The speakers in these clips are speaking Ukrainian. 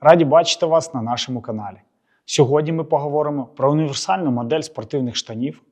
Раді бачити вас на нашому каналі. Сьогодні ми поговоримо про універсальну модель спортивних штанів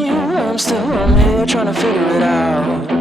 you I'm still on here trying to figure it out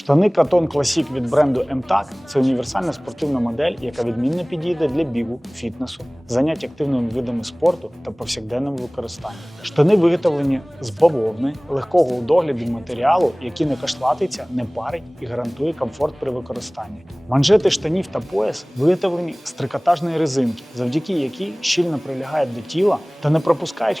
Штани Cotton Classic від бренду MTAC – це універсальна спортивна модель, яка відмінно підійде для бігу, фітнесу, занять активними видами спорту та повсякденному використанні. Штани виготовлені з бавовни, легкого у догляді матеріалу, який не кашлатиться, не парить і гарантує комфорт при використанні. Манжети штанів та пояс виготовлені з трикотажної резинки, завдяки якій щільно прилягають до тіла та не пропускають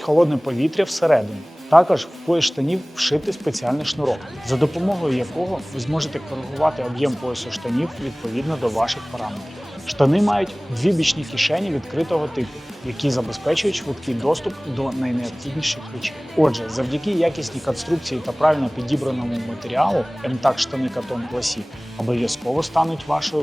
холодне повітря всередину. Також в пояс штанів вшити спеціальний шнурок, за допомогою якого ви зможете коригувати об'єм поясу штанів відповідно до ваших параметрів. Штани мають дві бічні кишені відкритого типу, які забезпечують швидкий доступ до найнеобхідніших речей. Отже, завдяки якісній конструкції та правильно підібраному матеріалу, МТАК штани Cotton Classic обов'язково стануть вашою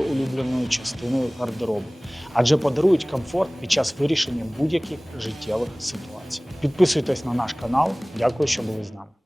улюбленою частиною гардеробу, адже подарують комфорт під час вирішення будь-яких життєвих ситуацій. Підписуйтесь на наш канал. Дякую, що були з нами.